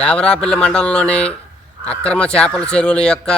దేవరాపల్లి మండలంలోని అక్రమ చేపల చెరువుల యొక్క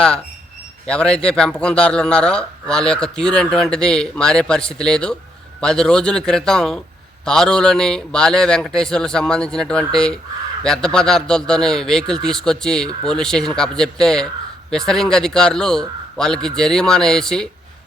ఎవరైతే పెంపకందారులు ఉన్నారో వాళ్ళ యొక్క తీరు అటువంటిది మారే పరిస్థితి లేదు. పది రోజుల క్రితం తారూలోని బాలే వెంకటేశ్వర్లకు సంబంధించినటువంటి వ్యర్థ పదార్థాలతోని వెహికల్ తీసుకొచ్చి పోలీస్ స్టేషన్కి అప్పచెప్తే ఫిషరింగ్ అధికారులు వాళ్ళకి జరిమానా వేసి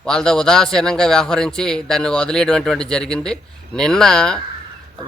వాళ్ళతో ఉదాసీనంగా వ్యవహరించి దాన్ని వదిలేయడం జరిగింది. నిన్న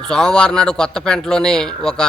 సోమవారం నాడు కొత్తపేంటలోని ఒక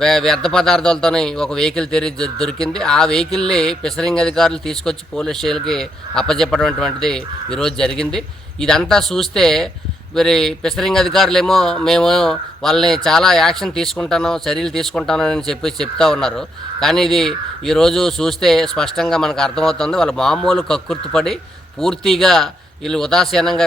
వ్యర్థ పదార్థాలతోని ఒక వెహికల్ తెరి దొ- దొరికింది. ఆ వెహికల్ని ఫిషరింగ్ అధికారులు తీసుకొచ్చి పోలీస్ స్టేషన్కి అప్పచెప్పటువంటిది ఈరోజు జరిగింది. ఇదంతా చూస్తే మరి ఫిషరింగ్ అధికారులు ఏమో మేము వాళ్ళని చాలా యాక్షన్ తీసుకుంటాను చర్యలు తీసుకుంటాను అని చెప్పి చెప్తా ఉన్నారు. కానీ ఇది ఈరోజు చూస్తే స్పష్టంగా మనకు అర్థమవుతుంది. వాళ్ళ మామూలు కక్కుర్తిపడి పూర్తిగా వీళ్ళు ఉదాసీనంగా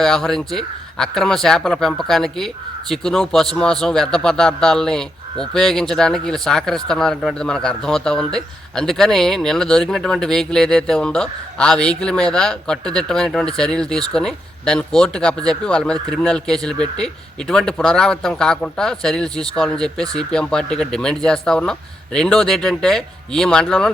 వ్యవహరించి అక్రమ చేపల పెంపకానికి చికెను పశుమాంసం వ్యర్థ పదార్థాలని ఉపయోగించడానికి వీళ్ళు సహకరిస్తున్నారనేటువంటిది మనకు అర్థమవుతూ ఉంది. అందుకని నిన్న దొరికినటువంటి వెహికల్ ఏదైతే ఉందో ఆ వెహికల్ మీద కట్టుదిట్టమైనటువంటి చర్యలు తీసుకొని దాన్ని కోర్టుకు అప్పచెప్పి వాళ్ళ మీద క్రిమినల్ కేసులు పెట్టి ఇటువంటి పునరావృతం కాకుండా చర్యలు తీసుకోవాలని చెప్పి సిపిఎం పార్టీగా డిమాండ్ చేస్తూ ఉన్నాం. రెండవది ఏంటంటే ఈ మండలంలో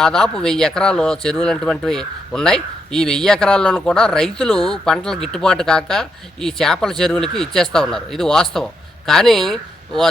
దాదాపు వెయ్యి ఎకరాలు చెరువులు అటువంటివి ఉన్నాయి. ఈ వెయ్యి ఎకరాల్లోనూ కూడా రైతులు పంటల గిట్టుబాటు కాక ఈ చేపల చెరువులకి ఇచ్చేస్తూ ఉన్నారు. ఇది వాస్తవం. కానీ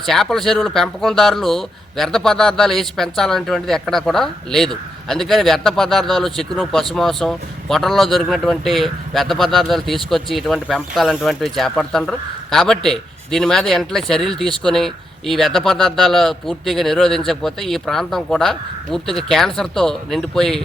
చేపల చెరువుల పెంపకందారులు వ్యర్థ పదార్థాలు వేసి పెంచాలనేటువంటిది ఎక్కడా కూడా లేదు. అందుకని వ్యర్థ పదార్థాలు చికెను పశుమాంసం పొటల్లో దొరికినటువంటి వ్యర్థ పదార్థాలు తీసుకొచ్చి ఇటువంటి పెంపకాలు అటువంటివి చేపడుతుండ్రు. కాబట్టి దీని మీద వెంటనే చర్యలు తీసుకొని ఈ వ్యర్థ పదార్థాలు పూర్తిగా నిరోధించకపోతే ఈ ప్రాంతం కూడా పూర్తిగా క్యాన్సర్తో నిండిపోయి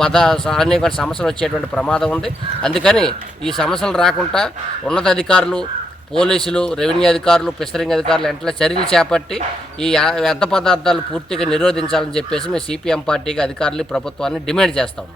పద అనేక సమస్యలు వచ్చేటువంటి ప్రమాదం ఉంది. అందుకని ఈ సమస్యలు రాకుండా ఉన్నతాధికారులు పోలీసులు రెవెన్యూ అధికారులు ఫిషరింగ్ అధికారులు వెంటనే చర్యలు చేపట్టి ఈ వ్యర్థ పదార్థాలు పూర్తిగా నిరోధించాలని చెప్పేసి మేము సిపిఎం పార్టీకి అధికారులు ప్రభుత్వాన్ని డిమాండ్ చేస్తాము